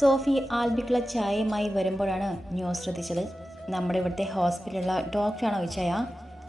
സോഫി ആൽബിക്കുള്ള ചായയുമായി വരുമ്പോഴാണ് ന്യൂസ് ശ്രദ്ധിച്ചത്. നമ്മുടെ ഇവിടുത്തെ ഹോസ്പിറ്റലിലുള്ള ഡോക്ടറാണോ ചായ?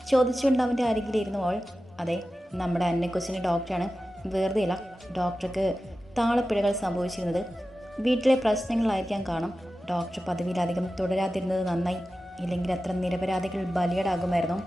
ചോദിച്ചുകൊണ്ട് അവന്റെ അരികിലിരുന്നപ്പോൾ അതെ നമ്മുടെ അന്നക്കൊച്ചിന്റെ ഡോക്ടറാണ്. വെറുതെയല്ല ഡോക്ടർക്ക് താളപ്പിഴകൾ സംഭവിച്ചിരുന്നത്. വീട്ടിലെ പ്രശ്നങ്ങളായിരിക്കാം കാണും ഡോക്ടർ പദവിയിലധികം തുടരാതിരുന്നത് നന്നായി. ഇല്ലെങ്കിൽ അത്ര നിരപരാധികൾ ബലിയടാകുമായിരുന്നു.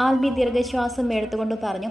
ആൽബി ദീർഘശ്വാസം എടുത്തുകൊണ്ട് പറഞ്ഞു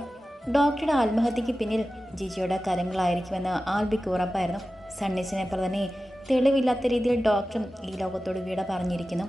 ഡോക്ടറുടെ ആത്മഹത്യക്ക് പിന്നിൽ ജിജിയുടെ കരങ്ങളായിരിക്കുമെന്ന് ആൽബിക്ക് ഉറപ്പായിരുന്നു. സണ്ണിസിനെ പോലെ തന്നെ തെളിവില്ലാത്ത രീതിയിൽ ഡോക്ടറും ഈ ലോകത്തോട് വീട പറഞ്ഞിരിക്കുന്നു.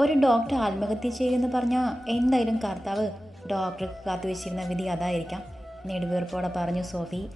ഒരു ഡോക്ടർ ആത്മഹത്യ ചെയ്യുമെന്ന് പറഞ്ഞാൽ എന്തായാലും കർത്താവ് ഡോക്ടർക്ക് കാത്തുവെച്ചിരുന്ന വിധി അതായിരിക്കാം. നെടുവീർപ്പോടെ പറഞ്ഞു സോഫി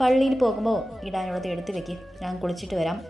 പള്ളിയിൽ പോകുമ്പോൾ ഇടാനുള്ളത് എടുത്തു വെക്ക്. ഞാൻ കുളിച്ചിട്ട് വരാം.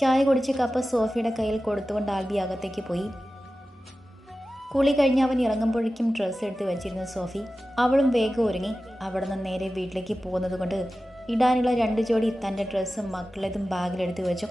ചായ കുടിച്ച് കപ്പ് സോഫിയുടെ കയ്യിൽ കൊടുത്തുകൊണ്ട് ആൽബി അകത്തേക്ക് പോയി. കുളി കഴിഞ്ഞ് അവൻ ഇറങ്ങുമ്പോഴേക്കും ഡ്രസ്സ് എടുത്ത് വെച്ചിരുന്നു സോഫി. അവളും വേഗം ഒരുങ്ങി. അവിടെ നിന്ന് നേരെ വീട്ടിലേക്ക് പോകുന്നത് കൊണ്ട് ഇടാനുള്ള രണ്ട് ജോഡി തന്റെ ഡ്രസ്സും മക്കളതും ബാഗിലെടുത്ത് വെച്ചു.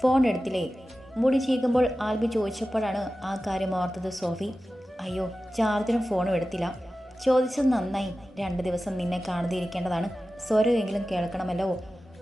ഫോൺ എടുത്തില്ലേ? മുടി ചീകുമ്പോൾ ആൽബി ചോദിച്ചപ്പോഴാണ് ആ കാര്യം ഓർത്തത് സോഫി. അയ്യോ ചാർജറും ഫോണും എടുത്തില്ല. ചോദിച്ചത് നന്നായി. രണ്ട് ദിവസം നിന്നെ കാണാതെ ഇരിക്കേണ്ടതാണ് സ്വരമെങ്കിലും കേൾക്കണമല്ലോ.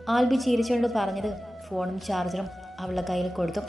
ആൽബി ചിരിച്ചുകൊണ്ട് പറഞ്ഞത് ഫോണും ചാർജറും അവളുടെ കയ്യിൽ കൊടുത്തു.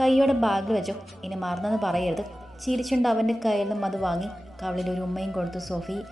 കൈയോടെ ബാഗിൽ വെച്ചു. ഇനി മറന്നെന്ന് പറയരുത്. ചിരിച്ചുകൊണ്ട് അവന്റെ കയ്യിൽ നിന്നും അത് വാങ്ങി കവളിൽ ഒരു ഉമ്മയും കൊടുത്തു സോഫി.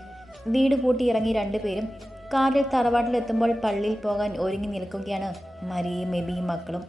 വീട് പൂട്ടി ഇറങ്ങി രണ്ടുപേരും കാറിൽ തറവാട്ടിലെത്തുമ്പോൾ പള്ളിയിൽ പോകാൻ ഒരുങ്ങി നിൽക്കുകയാണ് മരിയും മെബിയും മക്കളും.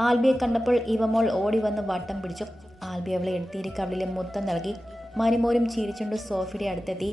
ആൽബിയെ കണ്ടപ്പോൾ ഇവമോൾ ഓടി വന്ന് വട്ടം പിടിച്ചു. ആൽബി അവളെ എടുത്തിരി കവളിലെ മുത്തം നൽകി. മരുമോരും ചിരിച്ചുകൊണ്ട് സോഫിയുടെ അടുത്തെത്തി.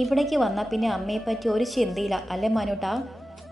ഇവിടേക്ക് വന്നാൽ പിന്നെ അമ്മയെപ്പറ്റി ഒരു ചിന്തയില്ല അല്ലേ മനുട്ടാ?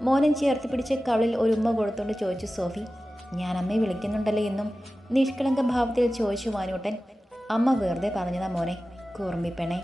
മോനം ചേർത്ത് പിടിച്ച് കവളിൽ ഒരു ഉമ്മ കൊടുത്തുകൊണ്ട് ചോദിച്ചു സോഫി. ഞാൻ അമ്മയെ വിളിക്കുന്നുണ്ടല്ലോ എന്നും നിഷ്കളങ്ക ഭാവത്തിൽ ചോദിച്ചു മാനൂട്ടൻ. അമ്മ വെറുതെ പറഞ്ഞതാ മോനെ കൂർമ്മിപ്പെണേ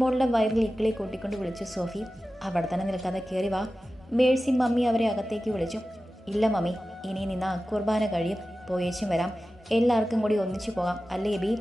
മോളുടെ വയറിൽ ഇക്കിളി കൂട്ടിക്കൊണ്ട് വിളിച്ചു സോഫി. അവിടെ തന്നെ നിൽക്കാതെ കയറി വാ. മേഴ്സി മമ്മി അവരെ അകത്തേക്ക് വിളിച്ചു. ഇല്ല മമ്മി ഇനി നിന്നാ കുർബാന കഴിയും. പോയേച്ചും വരാം. എല്ലാവർക്കും കൂടി ഒന്നിച്ചു പോകാം അല്ലേ ബി?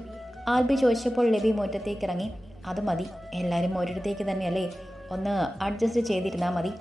ആൽബി ചോദിച്ചപ്പോൾ ലബി മുറ്റത്തേക്ക് ഇറങ്ങി അത് മതി എല്ലാവരും ഒരിടത്തേക്ക് തന്നെയല്ലേ. ഒന്ന് അഡ്ജസ്റ്റ് ചെയ്തിരുന്നാൽ മതി.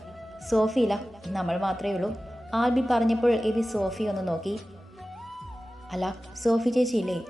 സോഫിയില്ല നമ്മൾ മാത്രമേ ഉള്ളൂ. ആൽബി പറഞ്ഞപ്പോൾ എബി സോഫി ഒന്ന് നോക്കി. അല്ല സോഫി ചേച്ചി ഇല്ലേ?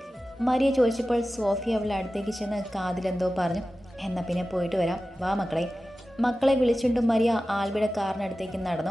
മരിയ ചോദിച്ചപ്പോൾ സോഫി അവളുടെ അടുത്തേക്ക് ചെന്ന് കാതിലെന്തോ പറഞ്ഞു. എന്നാൽ പിന്നെ പോയിട്ട് വരാം. വാ മക്കളെ. മക്കളെ വിളിച്ചുകൊണ്ട് മരിയ ആൽബിയുടെ കാറിനടുത്തേക്ക് നടന്നു.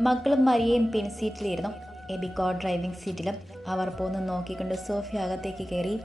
മക്കളും മരിയയും പിൻ സീറ്റിലിരുന്നു. എബിക്കോ ഡ്രൈവിംഗ് സീറ്റിലും അവർ പോന്ന് നോക്കിക്കൊണ്ട് സോഫി അകത്തേക്ക് കയറി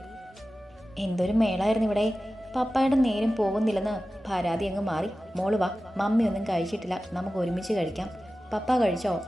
എന്തൊരു മേളായിരുന്നു ഇവിടെ. പപ്പായുടെ നേരം പോകുന്നില്ലെന്ന് പരാതി അങ്ങ് മാറി. മോൾ വാ മമ്മി ഒന്നും കഴിച്ചിട്ടില്ല. നമുക്ക് ഒരുമിച്ച് കഴിക്കാം. പപ്പ കഴിച്ചോ?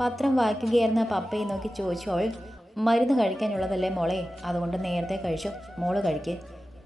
പത്രം വായിക്കുകയായിരുന്ന പപ്പയെ നോക്കി ചോദിച്ചു അവൾ. മരുന്ന് കഴിക്കാനുള്ളതല്ലേ മോളെ? അതുകൊണ്ട് നേരത്തെ കഴിച്ചു. മോൾ കഴിക്ക്.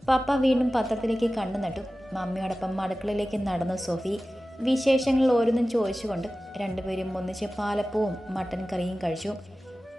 പപ്പ വീണ്ടും പത്രത്തിലേക്ക് കണ്ണു നട്ടു മമ്മിയോടൊപ്പം അടുക്കളയിലേക്ക് നടന്നു സോഫി. വിശേഷങ്ങൾ ഓരോന്നും ചോദിച്ചുകൊണ്ട് രണ്ടുപേരും ഒന്നിച്ച് പാലപ്പവും മട്ടൻ കറിയും കഴിച്ചു.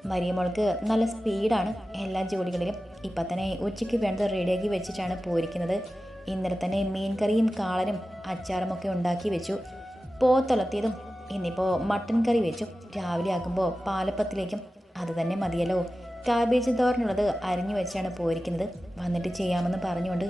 മരിയമോൾക്ക് നല്ല സ്പീഡാണ് എല്ലാ ജോലികളിലും. ഇപ്പം തന്നെ ഉച്ചയ്ക്ക് വേണ്ടത് റെഡിയാക്കി വെച്ചിട്ടാണ് പോയിരിക്കുന്നത്. ഇന്നലെ തന്നെ മീൻ കറിയും കാളനും അച്ചാറുമൊക്കെ ഉണ്ടാക്കി വെച്ചു. പോത്തുളത്തിയതും ഇന്നിപ്പോൾ മട്ടൻ കറി വെച്ചു. രാവിലെ ആകുമ്പോൾ പാലപ്പത്തിലേക്കും. അത് തന്നെ മതിയല്ലോ. കാബേജ് തോരനുള്ളത് അരിഞ്ഞു വെച്ചാണ് പോയിരിക്കുന്നത്. വന്നിട്ട് ചെയ്യാമെന്ന് പറഞ്ഞുകൊണ്ട്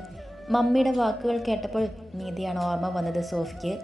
മമ്മിയുടെ വാക്കുകൾ കേട്ടപ്പോൾ നീതിയാണ് ഓർമ്മ വന്നത് സോഫിക്ക്?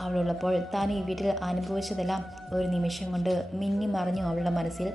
അവളുള്ളപ്പോൾ താൻ ഈ വീട്ടിൽ അനുഭവിച്ചതെല്ലാം ഒരു നിമിഷം കൊണ്ട് മിന്നി മറിഞ്ഞു അവളുടെ മനസ്സിൽ.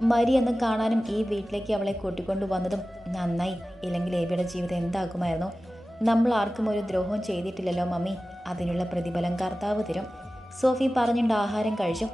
മരി എന്ന് കാണാനും ഈ വീട്ടിലേക്ക് അവളെ കൂട്ടിക്കൊണ്ടു വന്നതും നന്നായി. ഇല്ലെങ്കിൽ എവിയുടെ ജീവിതം എന്താക്കുമായിരുന്നു നമ്മൾ ആർക്കും ഒരു ദ്രോഹവും ചെയ്തിട്ടില്ലല്ലോ മമ്മി. അതിനുള്ള പ്രതിഫലം കർത്താവ് തരും. സോഫി പറഞ്ഞുകൊണ്ട് ആഹാരം കഴിച്ചു.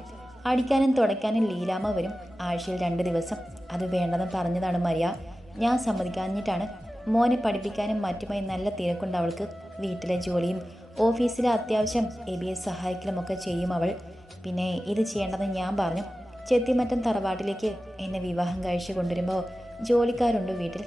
അടിക്കാനും തുടയ്ക്കാനും ലീലാമ്മ വരും. ആഴ്ചയിൽ രണ്ട് ദിവസം. അത് വേണ്ടെന്ന് പറഞ്ഞതാണ് മരിയ. ഞാൻ സമ്മതിക്കാഞ്ഞിട്ടാണ്. മോനെ പഠിപ്പിക്കാനും മറ്റുമായി നല്ല തിരക്കുണ്ട് അവൾക്ക്. വീട്ടിലെ ജോലിയും ഓഫീസിലെ അത്യാവശ്യം എബിയെ സഹായിക്കലുമൊക്കെ ചെയ്യും അവൾ. പിന്നെ ഇത് ചെയ്യേണ്ടെന്ന് ഞാൻ പറഞ്ഞു. ചെത്തിമറ്റം തറവാട്ടിലേക്ക് എന്നെ വിവാഹം കഴിച്ചു കൊണ്ടുവരുമ്പോൾ ജോലിക്കാരുണ്ട് വീട്ടിൽ.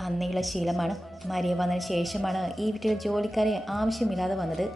അന്നേയുള്ള ശീലമാണ്. മരിയ വന്നതിന് ശേഷമാണ് ഈ വീട്ടിൽ ജോലിക്കാരെ ആവശ്യമില്ലാതെ വന്നത്.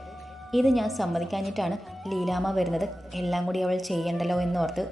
ഇത് ഞാൻ സമ്മതിക്കാഞ്ഞിട്ടാണ് ലീലാമ്മ വരുന്നത്. എല്ലാം കൂടി അവൾ ചെയ്യണ്ടല്ലോ എന്നോർത്ത്.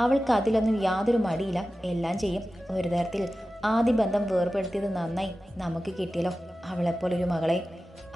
അവൾക്ക് അതിലൊന്നും യാതൊരു മടിയില്ല. എല്ലാം ചെയ്യും. ഒരു തരത്തിൽ ആദ്യ ബന്ധം വേർപെടുത്തിയത് നന്നായി നമുക്ക് കിട്ടിയല്ലോ. അവളെപ്പോലൊരു മകളെ.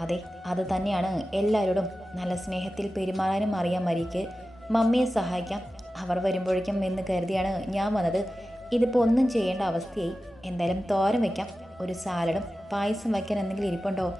അതെ അത് തന്നെയാണ് എല്ലാവരോടും നല്ല സ്നേഹത്തിൽ പെരുമാറാനും അറിയാൻ മരിക്ക്. മമ്മിയെ സഹായിക്കാം. അവർ വരുമ്പോഴേക്കും എന്ന് കരുതിയാണ് ഞാൻ വന്നത്. ഇതിപ്പോൾ ഒന്നും ചെയ്യേണ്ട അവസ്ഥയായി. എന്തായാലും തോരം വയ്ക്കാം ഒരു സാലഡും പായസം വയ്ക്കാൻ എന്തെങ്കിലും ഇരിപ്പുണ്ടോ?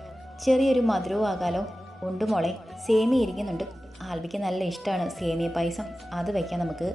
ചെറിയൊരു മധുരവും ആകാലോ? ഉണ്ട് മോളെ. സേമി ഇരിക്കുന്നുണ്ട്. ആൽബിക്ക് നല്ല ഇഷ്ടമാണ് സേമിയ പായസം. അത് വയ്ക്കാം നമുക്ക്.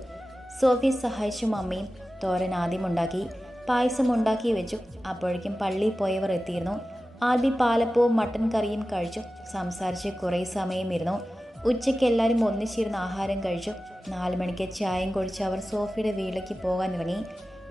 സോഫി സഹായിച്ചു മമ്മിയും തോരൻ ആദ്യം ഉണ്ടാക്കി. പായസം ഉണ്ടാക്കി വെച്ചു. അപ്പോഴേക്കും പള്ളിയിൽ പോയവർ എത്തിയിരുന്നു. ആൽബി പാലപ്പവും മട്ടൻ കറിയും കഴിച്ചു. സംസാരിച്ച് കുറേ സമയം ഇരുന്നു ഉച്ചയ്ക്ക് എല്ലാവരും ഒന്നിച്ചിരുന്ന് ആഹാരം കഴിച്ചു. നാല് മണിക്ക് ചായയും കുടിച്ച് അവർ സോഫിയുടെ വീട്ടിലേക്ക് പോകാനിറങ്ങി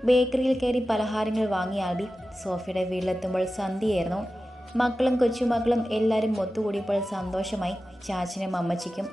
ബേക്കറിയിൽ കയറി പലഹാരങ്ങൾ വാങ്ങി ആൽബി. സോഫിയുടെ വീട്ടിലെത്തുമ്പോൾ സന്ധ്യയായിരുന്നു. മക്കളും കൊച്ചുമക്കളും എല്ലാവരും ഒത്തുകൂടിയപ്പോൾ സന്തോഷമായി. ചാച്ചനും അമ്മച്ചിക്കും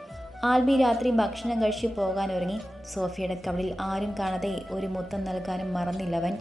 ആൽബി രാത്രി ഭക്ഷണം കഴിച്ചു പോകാൻ ഒരുങ്ങി. സോഫിയുടെ കവളിൽ ആരും കാണാതെ ഒരു മുത്തം നൽകാനും മറന്നില്ലവൻ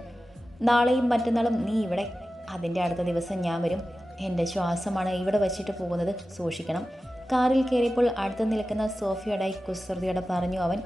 നാളെയും മറ്റന്നാളും നീ ഇവിടെ. അതിന്റെ അടുത്ത ദിവസം ഞാൻ വരും. എന്റെ ശ്വാസമാണ് ഇവിടെ വച്ചിട്ട് പോകുന്നത്. സൂക്ഷിക്കണം. കാറിൽ കയറിയപ്പോൾ അടുത്ത് നിൽക്കുന്ന സോഫിയോടായി കുസൃതിയോടെ പറഞ്ഞു അവൻ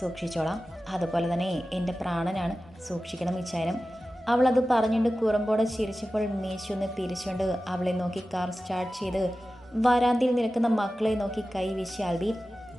സൂക്ഷിച്ചോളാം. അതുപോലെ തന്നെ എന്റെ പ്രാണനാണ്. സൂക്ഷിക്കണം വിചാരം. അവളത് പറഞ്ഞുകൊണ്ട് കുറമ്പോടെ ചിരിച്ചപ്പോൾ മീശൊന്ന് പിരിച്ചുകൊണ്ട് അവളെ നോക്കി കാർ സ്റ്റാർട്ട് ചെയ്ത് വരാന്തിയിൽ നിൽക്കുന്ന മക്കളെ നോക്കി കൈ വീശി ആൽബി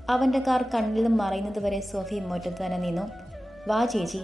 അവന്റെ കാർ കണ്ണിൽ നിന്നും മറയുന്നത് വരെ സോഫി മുറ്റത്ത് തന്നെ നിന്നു. വാ ചേച്ചി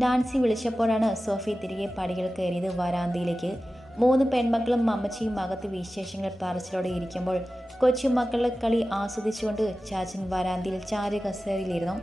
ഡാൻസി വിളിച്ചപ്പോഴാണ് സോഫി തിരികെ പടികൾ കയറിയത് വരാന്തയിലേക്ക്. മൂന്ന് പെൺമക്കളും അമ്മച്ചിയും അകത്ത് വിശേഷങ്ങൾ പറച്ചിലോടെ ഇരിക്കുമ്പോൾ കൊച്ചുമക്കളുടെ കളി ആസ്വദിച്ചുകൊണ്ട് ചാച്ചൻ വരാന്തിയിൽ ചാരി കസേരയിലിരുന്നു.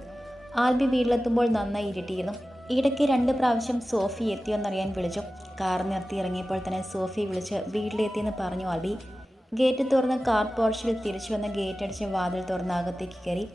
ആൽബി വീട്ടിലെത്തുമ്പോൾ നന്നായി ഇരുട്ടിയിരുന്നു. ഇടയ്ക്ക് രണ്ട് പ്രാവശ്യം സോഫി എത്തിയോന്നറിയാൻ വിളിച്ചു. കാർ നിർത്തി ഇറങ്ങിയപ്പോൾ തന്നെ സോഫി വിളിച്ച് വീട്ടിലെത്തിയെന്ന് പറഞ്ഞു ആൽബി. ഗേറ്റ് തുറന്ന് കാർ പോർച്ചിൽ തിരിച്ചു വന്ന് ഗേറ്റ് അടിച്ച് വാതിൽ തുറന്ന് അകത്തേക്ക് കയറി.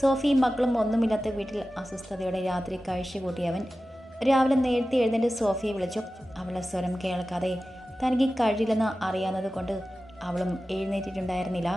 സോഫിയും മക്കളും ഒന്നുമില്ലാത്ത വീട്ടിൽ അസ്വസ്ഥതയോടെ രാത്രി കഴിച്ചു കൂട്ടിയവൻ രാവിലെ നേരത്തെ എഴുന്നേറ്റ് സോഫിയെ വിളിച്ചു. അവളുടെ സ്വരം കേൾക്കാതെ തനിക്ക് കഴിയില്ലെന്ന് അറിയാവുന്നത് കൊണ്ട് അവളും എഴുന്നേറ്റിട്ടുണ്ടായിരുന്നില്ല.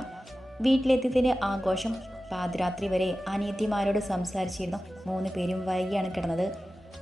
വീട്ടിലെത്തിയതിന്റെ ആഘോഷം പാതിരാത്രി വരെ അനിയത്തിമാരോട് സംസാരിച്ചിരുന്നു. മൂന്ന് പേരും വൈകിയാണ് കിടന്നത്.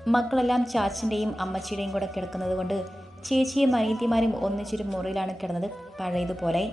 മക്കളെല്ലാം ചാച്ചന്റെയും അമ്മച്ചിയുടെയും കൂടെ കിടക്കുന്നത് കൊണ്ട് ചേച്ചിയും അനിയത്തിമാരും ഒന്നിച്ചൊരു മുറിയിലാണ് കിടന്നത്. പഴയതുപോലെ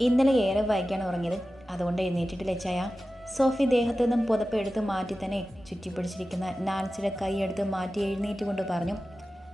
ഇന്നലെ ഏറെ വൈകിയാണ് ഉറങ്ങിയത്. അതുകൊണ്ട് എഴുന്നേറ്റിട്ടില്ല ചായ. സോഫി ദേഹത്തു നിന്നും പുതപ്പ് എടുത്ത് മാറ്റി തന്നെ ചുറ്റിപ്പിടിച്ചിരിക്കുന്ന നാൻസിയുടെ കൈ എടുത്ത് മാറ്റി എഴുന്നേറ്റ് കൊണ്ട് പറഞ്ഞു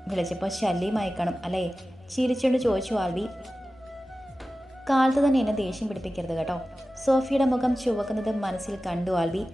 വിളിച്ചപ്പോൾ ശല്യമായി കാണും അല്ലേ? ചിരിച്ചുകൊണ്ട് ചോദിച്ചു ആൽവി കാലത്ത് തന്നെ എന്നെ ദേഷ്യം പിടിപ്പിക്കരുത് കേട്ടോ. സോഫിയുടെ മുഖം ചുവക്കുന്നത് മനസ്സിൽ കണ്ടു ആൽവി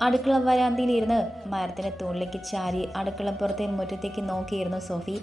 അടുക്കള വരാന്തിയിലിരുന്ന് മരത്തിന്റെ തൂണിലേക്ക് ചാരി അടുക്കള പുറത്തെ മുറ്റത്തേക്ക് നോക്കിയിരുന്നു സോഫി.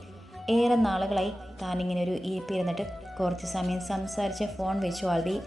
ഏറെ നാളുകളായി താനിങ്ങനെ ഒരു ഇരിപ്പിരുന്നിട്ട് കുറച്ച് സമയം സംസാരിച്ച് ഫോൺ വെച്ചു ആൽബി.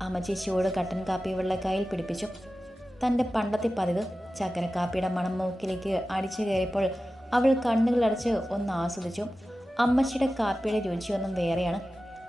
അമ്മച്ചി ചൂട് കട്ടൻ കാപ്പി വെള്ളക്കായിൽ പിടിപ്പിച്ചു. തന്റെ പണ്ടത്തെ പതിവ് ചക്കര കാപ്പിയുടെ മണം മൂക്കിലേക്ക് അടിച്ചു കയറിയപ്പോൾ അവൾ കണ്ണുകളടച്ച് ഒന്ന് ആസ്വദിച്ചു. അമ്മച്ചിയുടെ കാപ്പിയുടെ രുചിയൊന്നും വേറെയാണ്.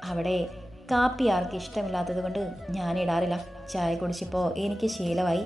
അവിടെ കാപ്പി ആർക്ക് ഇഷ്ടമില്ലാത്തത് കൊണ്ട് ഞാൻ ഇടാറില്ല. ചായ കുടിച്ചപ്പോൾ എനിക്ക് ശീലമായി.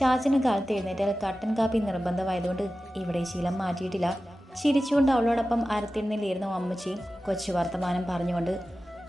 ചാച്ചന് കാലത്ത് എഴുന്നേറ്റാൽ കട്ടൻ കാപ്പി നിർബന്ധമായതുകൊണ്ട് ഇവിടെ ശീലം മാറ്റിയിട്ടില്ല. ചിരിച്ചുകൊണ്ട് അവളോടൊപ്പം അരത്തിരുന്നിലിരുന്നു അമ്മച്ചിയും കൊച്ചു വർത്തമാനം പറഞ്ഞുകൊണ്ട്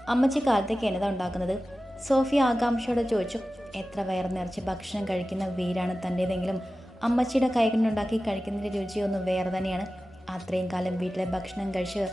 അമ്മച്ചി കാലത്തേക്ക് എന്നതാ ഉണ്ടാക്കുന്നത്? സോഫിയ ആകാംക്ഷയോടെ ചോദിച്ചു എത്ര വയർ നിറച്ച് ഭക്ഷണം കഴിക്കുന്ന വീരാണ് തന്റേതെങ്കിലും അമ്മച്ചിയുടെ കൈകൊണ്ടുണ്ടാക്കി കഴിക്കുന്നതിന്റെ രുചിയൊന്നും വേറെ തന്നെയാണ്. അത്രയും കാലം വീട്ടിലെ ഭക്ഷണം കഴിച്ച്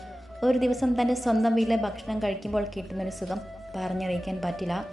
ഒരു ദിവസം തന്റെ സ്വന്തം വീട്ടിലെ ഭക്ഷണം കഴിക്കുമ്പോൾ കിട്ടുന്നൊരു സുഖം പറഞ്ഞറിയിക്കാൻ പറ്റില്ല.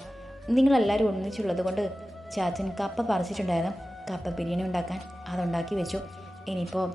നിങ്ങളെല്ലാവരും ഒന്നിച്ചുള്ളത് കൊണ്ട് ചാച്ചൻ കപ്പ പറിച്ചിട്ടുണ്ടായിരുന്നു കപ്പ ബിരിയാണി ഉണ്ടാക്കാൻ അതുണ്ടാക്കി വെച്ചു. ഇനിയിപ്പോൾ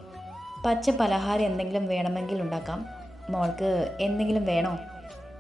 പച്ച പലഹാരം എന്തെങ്കിലും വേണമെങ്കിൽ ഉണ്ടാക്കാം. മോൾക്ക് എന്തെങ്കിലും വേണോ?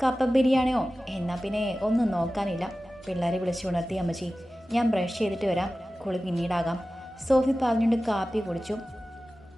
കപ്പ ബിരിയാണിയോ? എന്നാൽ പിന്നെ ഒന്നും നോക്കാനില്ല. പിള്ളേരെ വിളിച്ചു ഉണർത്തി അമ്മച്ചി ഞാൻ ബ്രഷ് ചെയ്തിട്ട് വരാം. കുളി പിന്നീടാകാം. സോഫി പറഞ്ഞുകൊണ്ട് കാപ്പി കുടിച്ചു.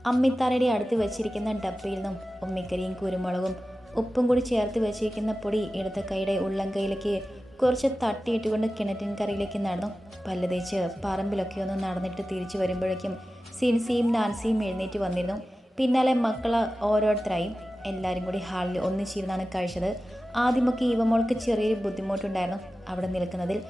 അമ്മിത്താരയുടെ അടുത്ത് വെച്ചിരിക്കുന്ന ഡപ്പയിൽ നിന്നും ഉമ്മിക്കരിയും കുരുമുളകും ഉപ്പും കൂടി ചേർത്ത് വെച്ചിരിക്കുന്ന പൊടി ഇടത്ത കൈയുടെ ഉള്ളം കൈയിലേക്ക് കുറച്ച് തട്ടിയിട്ടുകൊണ്ട് കിണറ്റിൻ കരയിലേക്ക് നടന്നു. പല്ല് തേച്ച് പറമ്പിലൊക്കെ ഒന്ന് നടന്നിട്ട് തിരിച്ചു വരുമ്പോഴേക്കും സിൻസിയും നാൻസിയും എഴുന്നേറ്റ് വന്നിരുന്നു. പിന്നാലെ മക്കൾ ഓരോരുത്തരായും. എല്ലാവരും കൂടി ഹാളിൽ ഒന്നിച്ചിരുന്നാണ് കഴിച്ചത്. ആദ്യമൊക്കെ ഇവമോൾക്ക് ചെറിയൊരു ബുദ്ധിമുട്ടുണ്ടായിരുന്നു. അവിടെ നിൽക്കുന്നതിൽ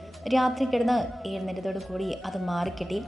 രാത്രി കിടന്ന് എഴുന്നേറ്റതോടു കൂടി അത് മാറിക്കിട്ടി.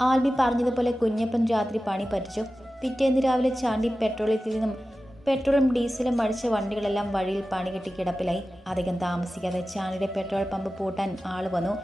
ആൽബി പറഞ്ഞതുപോലെ കുഞ്ഞപ്പൻ രാത്രി പണി പറ്റിച്ചു. പിറ്റേന്ന് രാവിലെ ചാണ്ടി പെട്രോളിയത്തിൽ നിന്നും പെട്രോളും ഡീസലും അടിച്ച വണ്ടികളെല്ലാം വഴിയിൽ പണി കെട്ടി കിടപ്പിലായി. അധികം താമസിക്കാതെ ചാണ്ടിയുടെ പെട്രോൾ പമ്പ് പൂട്ടാൻ ആൾ വന്നു.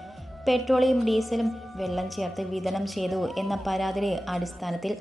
പെട്രോളിയും ഡീസലും വെള്ളം ചേർത്ത് വിതരണം ചെയ്തു എന്ന പരാതിയുടെ അടിസ്ഥാനത്തിൽ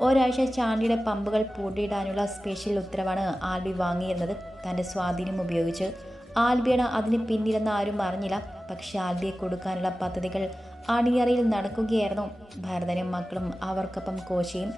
ഒരാഴ്ച ചാണ്ടിയുടെ പമ്പുകൾ പൂട്ടിയിടാനുള്ള സ്പെഷ്യൽ ഉത്തരവാണ് ആൽബി വാങ്ങിയിരുന്നത്. തന്റെ സ്വാധീനം ഉപയോഗിച്ച്. ആൽബിയാണ് അതിന് പിന്നിലെന്ന് ആരും അറിഞ്ഞില്ല. പക്ഷെ ആൽബിയെ കൊടുക്കാനുള്ള പദ്ധതികൾ അണിയറയിൽ നടക്കുകയായിരുന്നു. ഭരതനും മക്കളും അവർക്കൊപ്പം കോശയും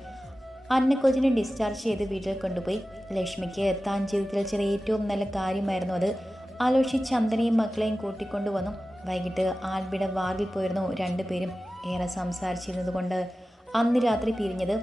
അന്നക്കൊച്ചിനെ ഡിസ്ചാർജ് ചെയ്ത് വീട്ടിൽ കൊണ്ടുപോയി. ലക്ഷ്മിക്ക് താൻ ജീവിതത്തിൽ ചെറിയ ഏറ്റവും നല്ല കാര്യമായിരുന്നു അത്. ആലോചി ചന്ദനയും മക്കളെയും കൂട്ടിക്കൊണ്ടുവന്നു വൈകിട്ട് ആൽബിയുടെ വാറിൽ പോയിരുന്നു രണ്ടുപേരും. ഏറെ സംസാരിച്ചിരുന്നത് കൊണ്ട് അന്ന് രാത്രി പിരിഞ്ഞത്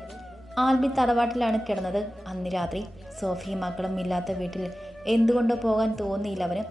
ആൽബി തറവാട്ടിലാണ് കിടന്നത്. അന്ന് രാത്രി സോഫിയും മക്കളും ഇല്ലാത്ത വീട്ടിൽ എന്തുകൊണ്ടോ പോകാൻ തോന്നിയില്ല അവന്.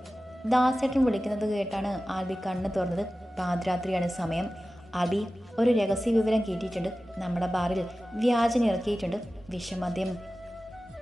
ദാസേട്ടൻ വിളിക്കുന്നത് കേട്ടാണ് ആൽബി കണ്ണ് തുറന്നത്. പാതിരാത്രിയാണ് സമയം. ആൽബി ഒരു രഹസ്യ വിവരം കേട്ടിട്ടുണ്ട്. നമ്മുടെ ബാറിൽ വ്യാജന ഇറക്കിയിട്ടുണ്ട്. വിഷമദ്യം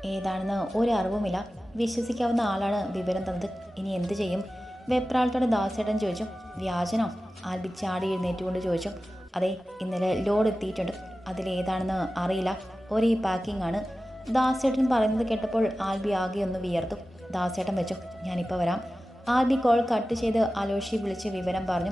ഏതാണെന്ന് ഒരു അറിവുമില്ല. വിശ്വസിക്കാവുന്ന ആളാണ് വിവരം തന്നത്. ഇനി എന്ത് ചെയ്യും? വെപ്രാളത്തോടെ ദാസേട്ടൻ ചോദിച്ചു വ്യാജനോ? ആൽബി ചാടി എഴുന്നേറ്റുകൊണ്ട് ചോദിച്ചു അതെ ഇന്നലെ ലോഡ് എത്തിയിട്ടുണ്ട്. അതിലേതാണെന്ന് അറിയില്ല. ഒരേ പാക്കിംഗ് ആണ് ദാസേട്ടൻ പറയുന്നത് കേട്ടപ്പോൾ ആൽബി ആകെ ഒന്ന് വിയർത്തു. ദാസേട്ടൻ വെച്ചു. ഞാനിപ്പോൾ വരാം. ആൽബി കോൾ കട്ട് ചെയ്ത് അലോഷി വിളിച്ച് വിവരം പറഞ്ഞു.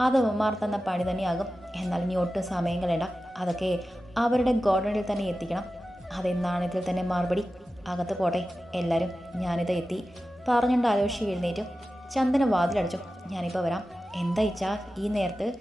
അത് ഉമാർ തന്ന പണി തന്നെയാകും. എന്നാൽ ഇനി ഒട്ടും സമയം കളയണ്ട. അതൊക്കെ അവരുടെ ഗോഡനിൽ തന്നെ എത്തിക്കണം. അതെന്നാണ് ഇതിൽ തന്നെ മറുപടി? അകത്ത് പോട്ടെ. എല്ലാവരും ഞാനിത് എത്തി. പറഞ്ഞുകൊണ്ട് അലോഷി എഴുന്നേറ്റു. ചന്ദന വാതിലടച്ചു. ഞാനിപ്പോൾ വരാം. എന്താ ഇച്ചാ? ഈ നേരത്ത്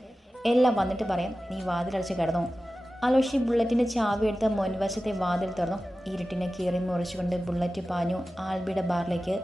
എല്ലാം വന്നിട്ട് പറയാം. നീ വാതിലടച്ച് കിടന്നു. അലോഷി ബുള്ളറ്റിന്റെ ചാവി എടുത്ത് മുൻവശത്തെ വാതിൽ തുറന്നു. ഇരുട്ടിനെ കീറി മുറിച്ചുകൊണ്ട് ബുള്ളറ്റ് പാഞ്ഞു ആൽബിയുടെ ബാറിലേക്ക്.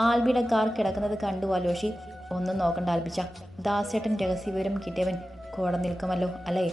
ആൽബിയുടെ കാർ കിടക്കുന്നത് കണ്ടു അലോഷി. ഒന്നും നോക്കണ്ട ആൽബിച്ച. ദാസേട്ടൻ രഹസ്യവിവരം കിട്ടിയവൻ കൂടെ നിൽക്കുമല്ലോ അല്ലേ?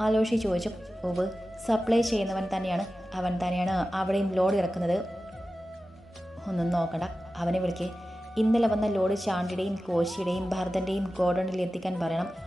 ആലോഷി ചോദിച്ചു. ഉവ് സപ്ലൈ ചെയ്യുന്നവൻ തന്നെയാണ്. അവൻ തന്നെയാണ് അവിടെയും ലോഡ് ഇറക്കുന്നത്. ഒന്നും നോക്കണ്ട. അവനെ വിളിക്കേ. ഇന്നലെ വന്ന ലോഡ് ചാണ്ടിയുടെയും കോശിയുടെയും ഭരതന്റെയും ഗോഡണിൽ എത്തിക്കാൻ പറയണം.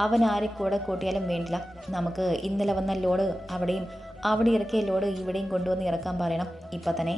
അവൻ ആരെ കൂടെ കൂട്ടിയാലും വേണ്ടില്ല. നമുക്ക് ഇന്നലെ വന്ന ലോഡ് അവിടെയും അവിടെ ഇറക്കിയ ലോഡ് ഇവിടെയും കൊണ്ടുവന്ന് ഇറക്കാൻ പറയണം. ഇപ്പം തന്നെ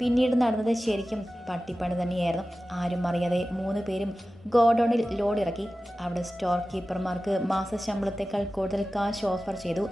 പിന്നീട് നടന്നത് ശരിക്കും പട്ടിപ്പണി തന്നെയായിരുന്നു. ആരും അറിയാതെ മൂന്ന് പേരും ഗോഡൗണിൽ ലോഡ് ഇറക്കി. അവിടെ സ്റ്റോർ കീപ്പർമാർക്ക് മാസ ശമ്പളത്തേക്കാൾ കൂടുതൽ കാശ് ഓഫർ ചെയ്തു.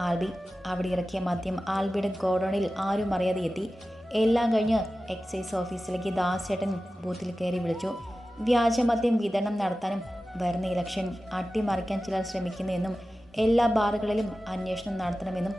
ആൽബി അവിടെ ഇറക്കിയ മദ്യം ആൽബിയുടെ ഗോഡൗണിൽ ആരും അറിയാതെ എത്തി. എല്ലാം കഴിഞ്ഞ് എക്സൈസ് ഓഫീസിലേക്ക് ദാസേട്ടൻ ബൂത്തിൽ കയറി വിളിച്ചു. വ്യാജമദ്യം വിതരണം നടത്താനും വരുന്ന ഇലക്ഷൻ അട്ടിമറിക്കാൻ ചിലർ ശ്രമിക്കുന്നുവെന്നും എല്ലാ ബാറുകളിലും അന്വേഷണം നടത്തണമെന്നും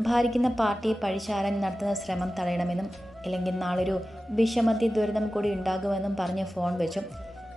ഭാരിക്കുന്ന പാർട്ടിയെ പഴിചാരാൻ നടത്തുന്ന ശ്രമം തടയണമെന്നും ഇല്ലെങ്കിൽ നാളൊരു വിഷമത്തി ദുരിതം കൂടി ഉണ്ടാകുമെന്നും പറഞ്ഞ് ഫോൺ വെച്ചു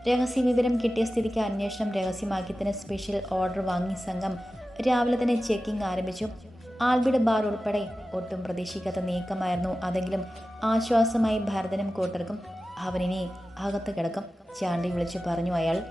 രഹസ്യ വിവരം കിട്ടിയ സ്ഥിതിക്ക് അന്വേഷണം രഹസ്യമാക്കി തന്നെ സ്പെഷ്യൽ ഓർഡർ വാങ്ങി സംഘം രാവിലെ തന്നെ ചെക്കിംഗ് ആരംഭിച്ചു. ആൽബിഡ് ബാർ ഉൾപ്പെടെ ഒട്ടും പ്രതീക്ഷിക്കാത്ത നീക്കമായിരുന്നു. അതെങ്കിലും ആശ്വാസമായി ഭരതനും കൂട്ടർക്കും അവനിനി അകത്ത് കിടക്കും. ചാണ്ടി വിളിച്ചു പറഞ്ഞു അയാൾ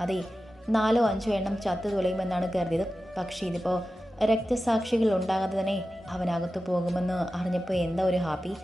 അതെ നാലോ അഞ്ചോ എണ്ണം ചത്തു തുലയുമെന്നാണ് കരുതിയത്. പക്ഷേ ഇതിപ്പോൾ രക്തസാക്ഷികൾ ഉണ്ടാകാതെ തന്നെ അവനകത്തു പോകുമെന്ന് അറിഞ്ഞപ്പോൾ എന്താ ഒരു ഹാപ്പി?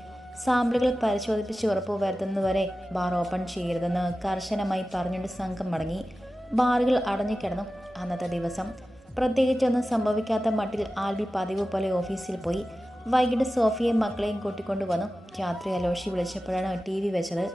സാമ്പിളുകൾ പരിശോധിപ്പിച്ച് ഉറപ്പ് വരുത്തുന്നതുവരെ ബാർ ഓപ്പൺ ചെയ്യരുതെന്ന് കർശനമായി പറഞ്ഞുകൊണ്ട് സംഘം മടങ്ങി. ബാറുകൾ അടഞ്ഞു കിടന്നു. അന്നത്തെ ദിവസം പ്രത്യേകിച്ചൊന്നും സംഭവിക്കാത്ത മട്ടിൽ ആൽബി പതിവ് പോലെ ഓഫീസിൽ പോയി. വൈകിട്ട് സോഫിയെയും മക്കളെയും കൂട്ടിക്കൊണ്ടു വന്നു രാത്രി അലോഷി വിളിച്ചപ്പോഴാണ് ടി വി വെച്ചത്.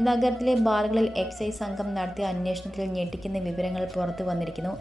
നഗരത്തിലെ ബാറുകളിൽ എക്സൈസ് സംഘം നടത്തിയ അന്വേഷണത്തിൽ ഞെട്ടിക്കുന്ന വിവരങ്ങൾ പുറത്തു വന്നിരിക്കുന്നു.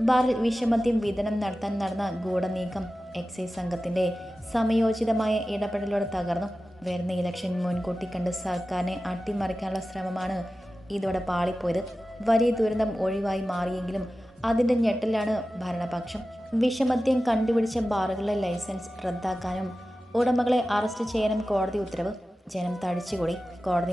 ബാറിൽ വിഷമദ്യം വിതരണം നടത്താൻ നടന്ന ഗൂഢനീക്കം എക്സൈസ് സംഘത്തിന്റെ സമയോചിതമായ ഇടപെടലോടെ തകർന്നു. വരുന്ന ഇലക്ഷൻ മുൻകൂട്ടി കണ്ട് സർക്കാരിനെ അട്ടിമറിക്കാനുള്ള ശ്രമമാണ് ഇതോടെ പാളിപ്പോയത്. വലിയ ദുരന്തം ഒഴിവായി മാറിയെങ്കിലും അതിന്റെ ഞെട്ടലാണ് ഭരണപക്ഷം. വിഷമദ്യം കണ്ടുപിടിച്ച ബാറുകളിലെ ലൈസൻസ് റദ്ദാക്കാനും ഉടമകളെ അറസ്റ്റ് ചെയ്യാനും കോടതി ഉത്തരവ്. ജനം തടിച്ചുകൂടി കോടതി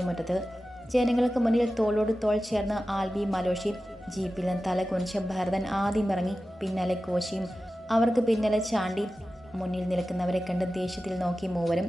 മുറ്റത്ത്. ജനങ്ങൾക്ക് മുന്നിൽ തോളോട് തോൾ ചേർന്ന് ആൽബി മലോഷി ജീപ്പിൽ നിന്ന് തല കുനിച്ച് ഭരതൻ ആദ്യം ഇറങ്ങി പിന്നാലെ കോശിയും അവർക്ക് പിന്നാലെ ചാണ്ടി മുന്നിൽ നിൽക്കുന്നവരെ കണ്ട് ദേഷ്യത്തിൽ നോക്കി മൂവരും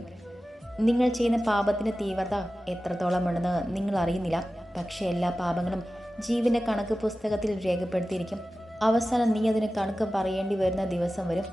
നിങ്ങൾ ചെയ്യുന്ന പാപത്തിന്റെ തീവ്രത എത്രത്തോളം ഉണ്ടെന്ന് നിങ്ങൾ അറിയുന്നില്ല. പക്ഷേ എല്ലാ പാപങ്ങളും ജീവന്റെ കണക്ക് പുസ്തകത്തിൽ രേഖപ്പെടുത്തിയിരിക്കും. അവസാനം നീ അതിന് കണക്ക് പറയേണ്ടി വരുന്ന ദിവസം വരും.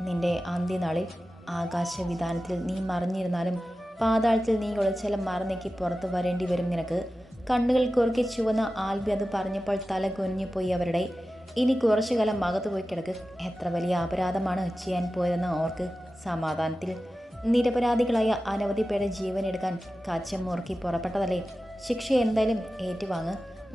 നിന്റെ അന്ത്യനാളിൽ ആകാശവിധാനത്തിൽ നീ മറിഞ്ഞിരുന്നാലും പാതാളത്തിൽ നീ ഒളിച്ചാലും മറന്നേക്ക് പുറത്ത് വരേണ്ടി വരും നിനക്ക്. കണ്ണുകൾ കുറുക്കി ചുവന്ന ആൽബി അത് പറഞ്ഞപ്പോൾ തല കുനിഞ്ഞുപോയി അവരുടെ. ഇനി കുറച്ചു കാലം അകത്തു പോയി കിടക്ക്. എത്ര വലിയ അപരാധമാണ് ചെയ്യാൻ പോയതെന്ന് ഓർക്ക് സമാധാനത്തിൽ. നിരപരാധികളായ അനവധി പേരുടെ ജീവൻ എടുക്കാൻ കാച്ചം മുറുക്കി പുറപ്പെട്ടതല്ലേ? ശിക്ഷ എന്തായാലും ഏറ്റുവാങ്ങ്.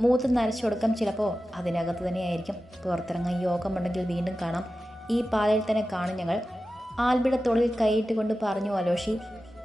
മൂത്ത് നരച്ചൊടുക്കം ചിലപ്പോൾ അതിനകത്ത് തന്നെയായിരിക്കും. പുറത്തിറങ്ങാൻ യോഗമുണ്ടെങ്കിൽ വീണ്ടും കാണാം. ഈ പാലയിൽ തന്നെ കാണും ഞങ്ങൾ. ആൽബിയുടെ തൊഴിൽ കൈയിട്ടുകൊണ്ട് പറഞ്ഞു അലോഷി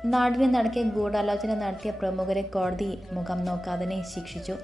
നാടിനെ നടക്കിയ ഗൂഢാലോചന നടത്തിയ പ്രമുഖരെ കോടതി മുഖം നോക്കാതെ ശിക്ഷിച്ചു.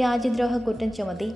രാജ്യദ്രോഹ കുറ്റം ചുമത്തി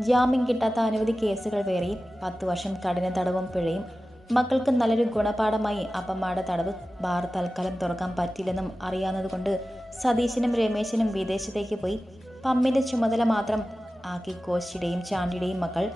ജാമ്യം കിട്ടാത്ത അനവധി കേസുകൾ വേറെയും പത്തു വർഷം കഠിന തടവും പിഴയും മക്കൾക്ക് നല്ലൊരു ഗുണപാഠമായി അപ്പമ്മയുടെ തടവ് ബാർ തൽക്കാലം തുറക്കാൻ പറ്റില്ലെന്നും അറിയാവുന്നതുകൊണ്ട് സതീശനും രമേശനും വിദേശത്തേക്ക് പോയി പമ്മിന്റെ ചുമതല മാത്രം ആക്കി കോശിയുടെയും ചാണ്ടിയുടെയും മക്കൾ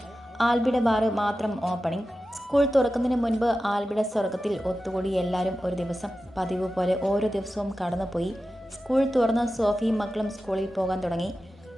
ആൽബിയുടെ ബാറ് മാത്രം ഓപ്പണിംഗ്. സ്കൂൾ തുറക്കുന്നതിന് മുൻപ് ആൽബിഡ സ്വർഗത്തിൽ ഒത്തുകൂടി എല്ലാവരും ഒരു ദിവസം പതിവ് പോലെ ഓരോ ദിവസവും കടന്നുപോയി. സ്കൂൾ തുറന്ന് സോഫിയും മക്കളും സ്കൂളിൽ പോകാൻ തുടങ്ങി.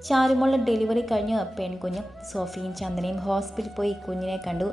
ചാരുമുള്ള ഡെലിവറി കഴിഞ്ഞ് പെൺകുഞ്ഞും സോഫിയും ചന്ദനയും ഹോസ്പിറ്റലിൽ പോയി കുഞ്ഞിനെ കണ്ടു.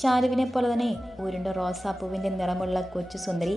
ചാരുവിനെ പോലെ തന്നെ ഉരുണ്ട റോസാപ്പൂവിന്റെ നിറമുള്ള കൊച്ചു സുന്ദരി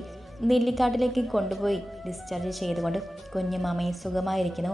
നെല്ലിക്കാട്ടിലേക്ക് കൊണ്ടുപോയി ഡിസ്ചാർജ് ചെയ്തുകൊണ്ട് കുഞ്ഞു മാമയെ സുഖമായിരിക്കുന്നു.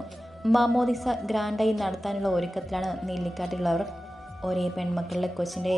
മാമോദിസ ഗ്രാൻഡായി നടത്താനുള്ള ഒരുക്കത്തിലാണ് നെല്ലിക്കാട്ടിലുള്ളവർ ഒരേ പെൺമക്കളുടെ കൊച്ചിന്റെ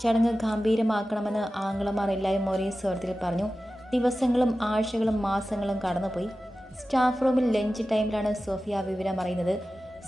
ചടങ്ങ് ഗംഭീരമാക്കണമെന്ന് ആംഗ്ലമാർ എല്ലാവരും ഒരേ സ്വരത്തിൽ പറഞ്ഞു. ദിവസങ്ങളും ആഴ്ചകളും മാസങ്ങളും കടന്നുപോയി. സ്റ്റാഫ് റൂമിൽ ലഞ്ച് ടൈമിലാണ് സോഫിയ വിവരം അറിയുന്നത്.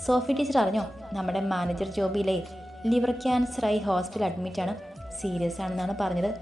സോഫി ടീച്ചർ അറിഞ്ഞോ? നമ്മുടെ മാനേജർ ജോബിയിലെ ലിവർ ക്യാൻസറായി ഹോസ്പിറ്റൽ അഡ്മിറ്റാണ് സീരിയസ് ആണെന്നാണ് പറഞ്ഞത്.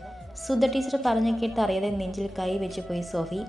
സുധ ടീച്ചർ പറഞ്ഞു കേട്ട് അറിയാതെ നെഞ്ചിൽ കൈ വെച്ച് പോയി സോഫി.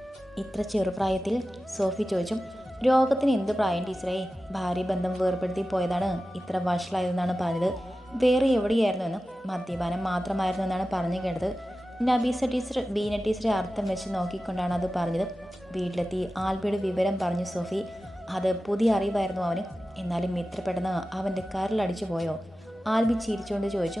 ഇത്ര ചെറുപ്രായത്തിൽ സോഫി ചോദിച്ചു രോഗത്തിന് എന്ത് പ്രായം ടീച്ചറെ? ഭാര്യ ബന്ധം വേർപ്പെടുത്തി പോയതാണ് ഇത്ര വഷളായതെന്നാണ് പറഞ്ഞത്. വേറെ എവിടെയായിരുന്നു എന്ന് മദ്യപാനം മാത്രമായിരുന്നു എന്നാണ് പറഞ്ഞു കേട്ടത്. നബീസ ടീച്ചർ ബീന ടീച്ചറെ അർത്ഥം വെച്ച് നോക്കിക്കൊണ്ടാണ് അത് പറഞ്ഞത്. വീട്ടിലെത്തി ആൽബിയുടെ വിവരം പറഞ്ഞു സോഫി. അത് പുതിയ അറിവായിരുന്നു അവന്. എന്നാലും ഇത്ര പെട്ടെന്ന് അവന്റെ കരലടിച്ചു പോയോ? ആൽബി ചിരിച്ചുകൊണ്ട് ചോദിച്ചു.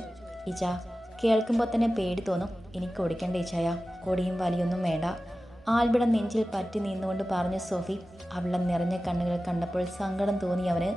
ഇച്ച കേൾക്കുമ്പോൾ തന്നെ പേടി തോന്നും. എനിക്ക് ഓടിക്കേണ്ട ഇച്ചായ? കൊടിയും വലിയൊന്നും വേണ്ട. ആൽബിയുടെ നെഞ്ചിൽ പറ്റി നിന്നുകൊണ്ട് പറഞ്ഞു സോഫി അവളെ നിറഞ്ഞ കണ്ണുകൾ കണ്ടപ്പോൾ സങ്കടം തോന്നി അവന്.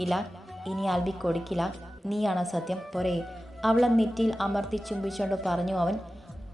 ഇല്ല ഇനി ആൽബി കൊടുക്കില്ല. നീയാണ് സത്യം? പോരെ. അവളെ നെറ്റിയിൽ അമർത്തി ചുംബിച്ചുകൊണ്ട് പറഞ്ഞു അവൻ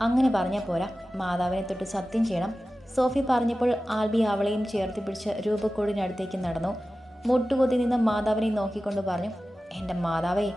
അങ്ങനെ പറഞ്ഞാൽ പോരാ. മാതാവിനെ തൊട്ട് സത്യം ചെയ്യണം. സോഫി പറഞ്ഞപ്പോൾ ആൽബി അവളെയും ചേർത്ത് പിടിച്ച് രൂപക്കോടിനടുത്തേക്ക് നടന്നു. മുട്ടുകൊത്തി നിന്ന് മാതാവിനെ നോക്കിക്കൊണ്ട് പറഞ്ഞു എന്റെ മാതാവേ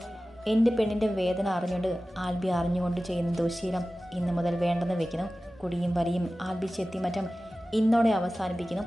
എന്റെ പെണ്ണിന്റെ വേദന അറിഞ്ഞുകൊണ്ട് ആൽബി അറിഞ്ഞുകൊണ്ട് ചെയ്യുന്ന ദുശീലം ഇന്നു മുതൽ വേണ്ടെന്ന് വെക്കുന്നു. കുടിയും വലിയും ആൽബി ചെത്തിമറ്റം ഇന്നോടെ അവസാനിപ്പിക്കുന്നു.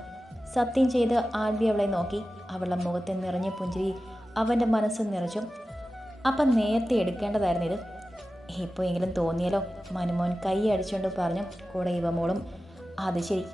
സത്യം ചെയ്ത് ആൽബി അവളെ നോക്കി. അവളുടെ മുഖത്തെ നിറഞ്ഞ പുഞ്ചിരി അവന്റെ മനസ്സ് നിറച്ചു. അപ്പം നേരത്തെ എടുക്കേണ്ടതായിരുന്നു ഇത്. ഇപ്പോൾ എങ്കിലും തോന്നിയാലോ? മനുമോൻ കൈ അടിച്ചുകൊണ്ട് പറഞ്ഞു കൂടെ ഇവമോളും അത് ശരി.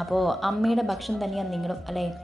അപ്പോൾ അമ്മയുടെ ഭക്ഷണം തന്നെയാണ് നിങ്ങളും അല്ലേ?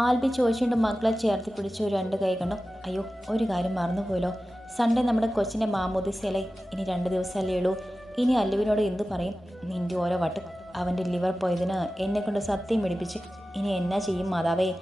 ആൽബി ചോദിച്ചുകൊണ്ട് മക്കളെ ചേർത്ത് പിടിച്ചു രണ്ട് കൈ കണ്ടു. അയ്യോ ഒരു കാര്യം മറന്നുപോയല്ലോ. സൺഡേ നമ്മുടെ കൊച്ചിന്റെ മാമോദിസയല്ലേ? ഇനി രണ്ട് ദിവസമല്ലേ ഉള്ളൂ. ഇനി അല്ലുവിനോട് എന്തു പറയും? നിന്റെ ഓരോ വട്ട് അവന്റെ ലിവർ പോയതിന് എന്നെ കൊണ്ട് സത്യം പിടിപ്പിച്ച് ഇനി എന്നാ ചെയ്യും മാതാവേ?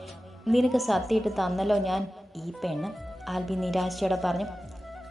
നിനക്ക് സത്യം ഇട്ട് തന്നല്ലോ ഞാൻ. ഈ പെണ്ണ് ആൽബി നിരാശയോടെ പറഞ്ഞു.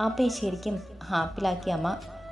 അപ്പേ ശരിക്കും ഹാപ്പിലാക്കി അമ്മ.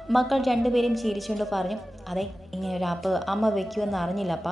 മക്കൾ രണ്ടുപേരും ചിരിച്ചുകൊണ്ട് പറഞ്ഞു. അതെ ഇങ്ങനെ ഒരു ആപ്പ് അമ്മ വെക്കുമെന്ന് അറിഞ്ഞില്ലപ്പ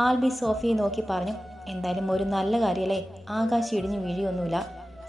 ആൽബി സോഫിയെ നോക്കി പറഞ്ഞു. എന്തായാലും ഒരു നല്ല കാര്യമല്ലേ ആകാശം ഇടിഞ്ഞു വീഴിയൊന്നുമില്ല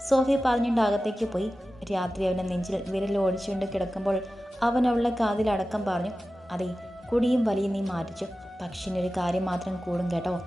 സോഫി പറഞ്ഞുകൊണ്ട് അകത്തേക്ക് പോയി. രാത്രി അവനെ നെഞ്ചിൽ വിരലോടിച്ചുകൊണ്ട് കിടക്കുമ്പോൾ അവൻ അവളുടെ കാതിലടക്കം പറഞ്ഞു അതെ കുടിയും വലിയ നീ മാറ്റിച്ചു. പക്ഷിനൊരു കാര്യം മാത്രം കൂടും കേട്ടോ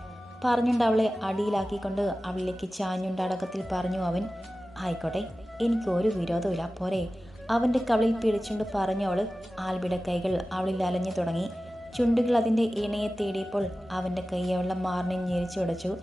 പറഞ്ഞുകൊണ്ട് അവളെ അടിയിലാക്കിക്കൊണ്ട് അവളിലേക്ക് ചാഞ്ഞുണ്ട് അടക്കത്തിൽ പറഞ്ഞു അവൻ ആയിക്കോട്ടെ എനിക്ക് ഒരു വിരോധമില്ല പോരെ അവന്റെ കവളിൽ പിടിച്ചുകൊണ്ട് പറഞ്ഞു അവൾ ആൽബിയുടെ കൈകൾ അവളിൽ അലഞ്ഞു തുടങ്ങി. ചുണ്ടുകൾ അതിന്റെ ഇണയെ തേടിയപ്പോൾ അവന്റെ കൈ അവളുടെ മാറിനെ ഞെരിച്ചുടച്ചു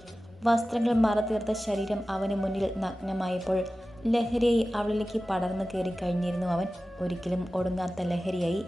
വസ്ത്രങ്ങൾ മറതീർത്ത ശരീരം അവന് മുന്നിൽ നഗ്നമായപ്പോൾ ലഹരിയായി അവളിലേക്ക് പടർന്നു കയറി കഴിഞ്ഞിരുന്നു അവൻ. ഒരിക്കലും ഒടുങ്ങാത്ത ലഹരിയായി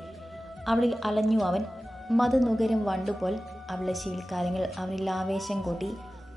അവളിൽ അലഞ്ഞു അവൻ. മതനുകരം വണ്ടുപോൽ അവളെ ശീൽക്കാര്യങ്ങൾ അവനിൽ ആവേശം കൂട്ടി.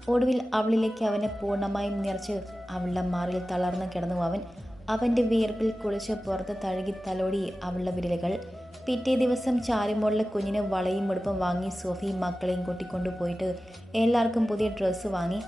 ഒടുവിൽ അവളിലേക്ക് അവനെ പൂർണമായും നിറച്ച് അവളുടെ മാറിൽ തളർന്നു കിടന്നു അവൻ. അവന്റെ വിയർപ്പിൽ കുളിച്ച് പുറത്ത് തഴുകി തലോടി അവളുടെ വിരലുകൾ. പിറ്റേ ദിവസം ചാരുമോളിലെ കുഞ്ഞിന് വളയും ഉടുപ്പും വാങ്ങി സോഫിയും മക്കളെയും കൂട്ടിക്കൊണ്ടുപോയിട്ട് എല്ലാവർക്കും പുതിയ ഡ്രസ്സ് വാങ്ങി.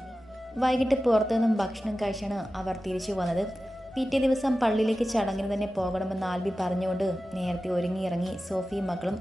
വൈകിട്ട് പുറത്തുനിന്നും ഭക്ഷണം കഴിച്ചാണ് അവർ തിരിച്ചു വന്നത്. പിറ്റേ ദിവസം പള്ളിയിലേക്ക് ചടങ്ങിന് തന്നെ പോകണമെന്ന് ആൽബി പറഞ്ഞുകൊണ്ട് നേരത്തെ ഒരുങ്ങിയിറങ്ങി സോഫിയും മക്കളും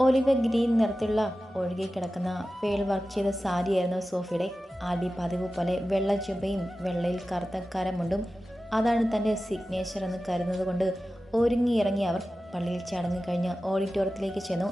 ഒലിവ ഗ്രീൻ നിറത്തിലുള്ള ഒഴുകി കിടക്കുന്ന പേൾ വർക്ക് ചെയ്ത സാരിയായിരുന്നു സോഫിയുടെ. ആൽബി പതിവ് പോലെ വെള്ള ചുബയും വെള്ളയിൽ കറുത്ത കരമുണ്ടും അതാണ് തന്റെ സിഗ്നേച്ചർ എന്ന് കരുതുന്നത് കൊണ്ട് ഒരുങ്ങിയിറങ്ങി അവർ പള്ളിയിൽ ചടങ്ങ് കഴിഞ്ഞ് ഓഡിറ്റോറിയത്തിലേക്ക് ചെന്നു.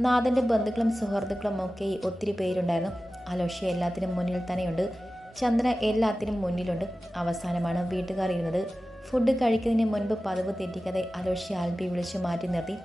നാഥന്റെ ബന്ധുക്കളും സുഹൃത്തുക്കളും ഒക്കെ ഒത്തിരി പേരുണ്ടായിരുന്നു. അലോഷ്യ എല്ലാത്തിനും മുന്നിൽ തന്നെയുണ്ട്. ചന്ദ്ര എല്ലാത്തിനും മുന്നിലുണ്ട്. അവസാനമാണ് വീട്ടുകാർ ഇരുന്നത്. ഫുഡ് കഴിക്കുന്നതിന് മുൻപ് പതിവ് തെറ്റിക്കാതെ അലോഷി ആൽബി വിളിച്ചു മാറ്റി നിർത്തി.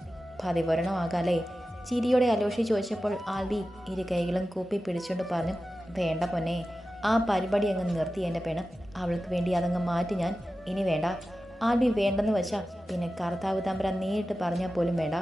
പതിവരണമാകാല്ലേ ചിരിയോടെ അലോഷി ചോദിച്ചപ്പോൾ ആൽബി ഇരു കൈകളും കൂപ്പി പിടിച്ചുകൊണ്ട് പറഞ്ഞു വേണ്ട പൊന്നെ. ആ പരിപാടി അങ്ങ് നിർത്തി എന്റെ പെണ്ണ്. അവൾക്ക് വേണ്ടി അതങ്ങ് മാറ്റി ഞാൻ. ഇനി വേണ്ട. ആൽബി വേണ്ടെന്ന് വെച്ചാൽ പിന്നെ കർത്താവ് തമ്പര നേരിട്ട് പറഞ്ഞാൽ പോലും വേണ്ട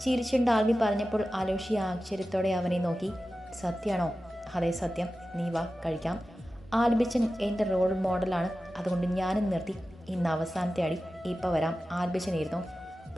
ചിരിച്ചുണ്ട് ആൽബി പറഞ്ഞപ്പോൾ അലോഷി ആശ്ചര്യത്തോടെ അവനെ നോക്കി. സത്യാണോ? അതെ സത്യം. നീ വാ കഴിക്കാം. ആൽബിച്ചൻ എന്റെ റോൾ മോഡലാണ് അതുകൊണ്ട് ഞാനും നിർത്തി. ഇന്ന് അവസാനത്തെ അടി. ഇപ്പം വരാം. ആൽബിച്ചനായിരുന്നു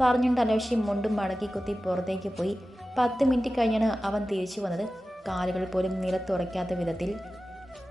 പറഞ്ഞുകൊണ്ട് അലോഷി മുണ്ടും മടക്കി കുത്തി പുറത്തേക്ക് പോയി. പത്ത് മിനിറ്റ് കഴിഞ്ഞാണ് അവൻ തിരിച്ചു വന്നത്. കാലുകൾ പോലും നിലത്തുറയ്ക്കാത്ത വിധത്തിൽ.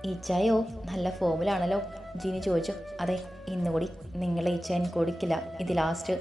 ഈച്ചായോ നല്ല ഫോമിലാണല്ലോ? ജിനി ചോദിച്ചു. അതെ ഇന്നുകൂടി നിങ്ങളെ ഈച്ചായൻ കൊടുക്കില്ല. ഇത് ലാസ്റ്റ്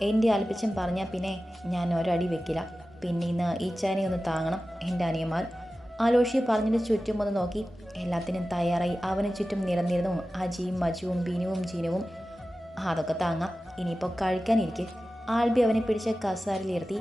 എന്റെ ആൽപ്പിച്ചൻ പറഞ്ഞാൽ പിന്നെ ഞാൻ ഒരടി വെക്കില്ല. പിന്നെ ഇന്ന് ഈച്ചാനെ ഒന്ന് താങ്ങണം. എന്റെ അനിയന്മാർ. ആലോഷി പറഞ്ഞിട്ട് ചുറ്റും ഒന്ന് നോക്കി. എല്ലാത്തിനും തയ്യാറായി. അവന് ചുറ്റും നിരന്നിരുന്നു. അജിയും മജുവും ബിനുവും ജീനുവും. അതൊക്കെ താങ്ങാം. ഇനിയിപ്പോൾ കഴിക്കാനിരിക്കെ. ആൽബി അവനെ പിടിച്ച കസാരിലിരുത്തി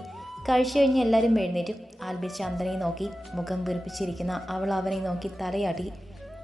കഴിച്ചു കഴിഞ്ഞ് എല്ലാവരും എഴുന്നേറ്റും. ആൽബി ചന്ദനെ നോക്കി. മുഖം വീർപ്പിച്ചിരിക്കുന്ന അവൾ അവനെ നോക്കി തലയാട്ടി.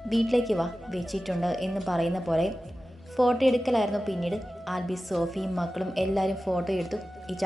വീട്ടിലേക്ക് വാ. വെച്ചിട്ടുണ്ട് എന്ന് പറയുന്ന പോലെ. ഫോട്ടോ എടുക്കലായിരുന്നു പിന്നീട്. ആൽബി സോഫിയും മക്കളും എല്ലാവരും ഫോട്ടോ എടുത്തു. ഇജ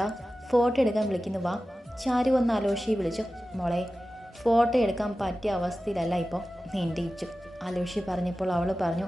ഫോട്ടോ എടുക്കാൻ വിളിക്കുന്നു. വാ. ചാരു വന്ന് അലോഷിയെ വിളിച്ചു. മോളെ ഫോട്ടോ എടുക്കാൻ പറ്റിയ അവസ്ഥയിലല്ല ഇപ്പോൾ എന്റെ ഇച്ചു അലോഷി പറഞ്ഞപ്പോൾ അവൾ പറഞ്ഞു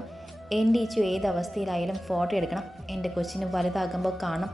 എന്റെ ഇച്ചു ഏത് അവസ്ഥയിലായാലും ഫോട്ടോ എടുക്കണം. എന്റെ കൊച്ചിന് വലുതാകുമ്പോൾ കാണും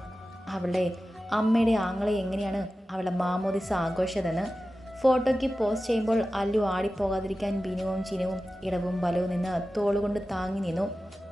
അവളുടെ അമ്മയുടെ ആങ്ങളെ എങ്ങനെയാണ് അവളുടെ മാമോദിസ ആഘോഷതെന്ന് ഫോട്ടോയ്ക്ക് പോസ്റ്റ് ചെയ്യുമ്പോൾ അല്ലു ആടിപ്പോകാതിരിക്കാൻ ബിനുവും ചിനുവും ഇടവും ബലവും നിന്ന് തോളുകൊണ്ട് താങ്ങി നിന്നു.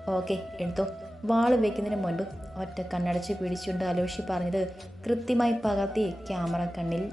ഓക്കെ എടുത്തോ. വാൾ വയ്ക്കുന്നതിന് മുൻപ് ഒറ്റ കണ്ണടച്ച് പിടിച്ചുകൊണ്ട് അലോഷി പറഞ്ഞത് കൃത്യമായി പകർത്തി ക്യാമറ കണ്ണിൽ